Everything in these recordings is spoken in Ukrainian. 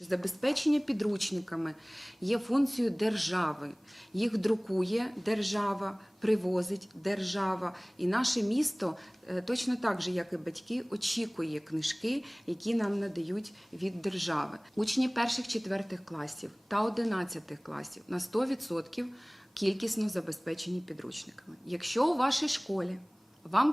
Забезпечення підручниками є функцією держави. Їх друкує держава, привозить держава. І наше місто е, точно так же, як і батьки, очікує книжки, які нам надають від держави. Учні перших четвертих класів та одинадцятих класів на 100% кількісно забезпечені підручниками. Якщо у вашій школі вам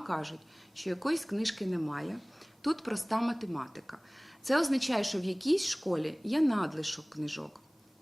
кажуть, що якоїсь книжки немає, тут проста математика. Це означає, що в якійсь школі є надлишок книжок.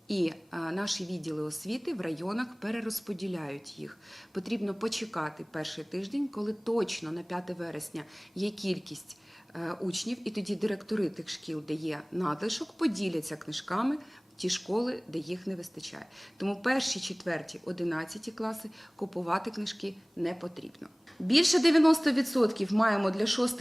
І е, наші відділи освіти в районах перерозподіляють їх. Потрібно почекати перший тиждень, коли точно на 5 вересня є кількість е, учнів, і тоді директори тих шкіл, де є надлишок, поділяться книжками ті школи, де їх не вистачає. Тому перші, четверті, одинадцяті класи купувати книжки не потрібно. Більше 90% маємо для 6,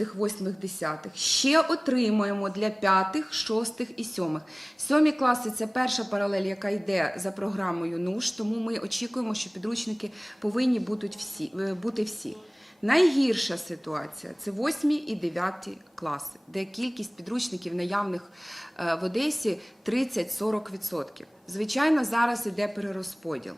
8, 10. Ще отримуємо для 5, 6 і 7. Сьомі класи це перша паралель, яка йде за програмою НУШ, тому ми очікуємо, що підручники повинні будуть всі, е, бути всі. Найгірша ситуація це 8 і 9 класи, де кількість підручників наявних е, в Одесі 30-40%. Звичайно, зараз іде перерозподіл,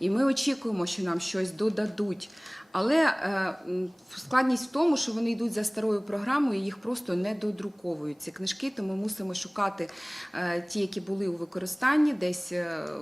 і ми очікуємо, що нам щось додадуть. Але е, складність в тому, що вони йдуть за старою програмою, їх просто не додруковують ці книжки, тому мусимо шукати е, ті, які були у використанні, десь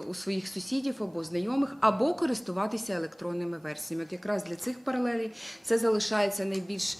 у своїх сусідів або знайомих, або користуватися електронними версіями. От якраз для цих паралелей це залишається найбільш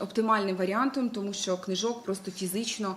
оптимальним варіантом, тому що книжок просто фізично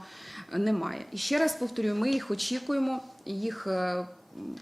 немає. І ще раз повторюю, ми їх очікуємо, їх е,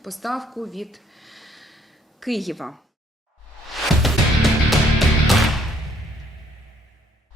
поставку від Києва.